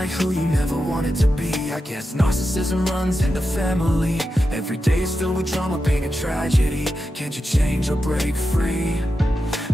like who you never wanted to be. I guess narcissism runs in the family. Every day is filled with drama, pain, and tragedy. Can't you change or break free?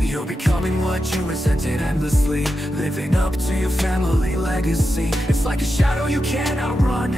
You're becoming what you resented endlessly. Living up to your family legacy. It's like a shadow you can't outrun.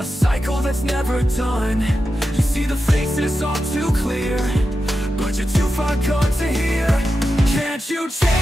A cycle that's never done. You see the faces all too clear But you're too far gone to hear. Can't you change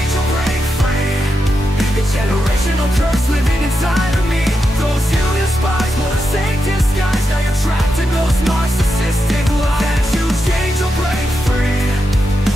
curse living inside of me. Those you despise, the same disguise. Now you're trapped in those narcissistic lies Can't you change break free?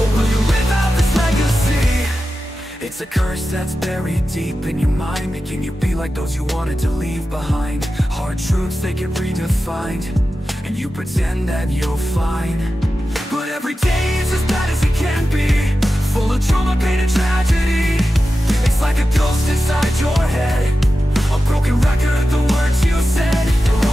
Or will you live out this legacy? It's a curse that's buried deep in your mind Making you be like those you wanted to leave behind. Hard truths, they get redefined And you pretend that you're fine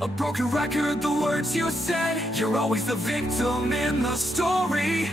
A broken record, the words you said. You're always the victim in the story.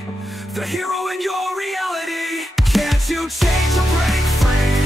The hero in your reality. Can't you change or break free?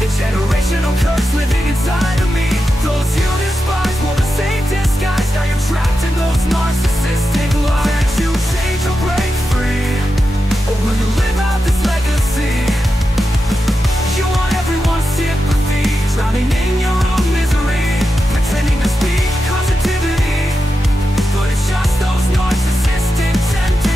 A generational curse living inside of me. Those you despise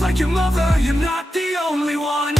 Like your mother, you're not the only one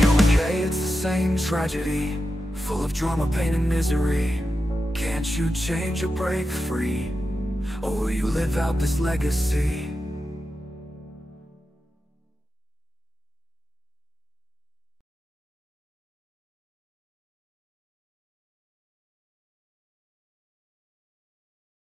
You're okay, it's the same tragedy Full of drama, pain, and misery Can't you change or break free? Or will you live out this legacy?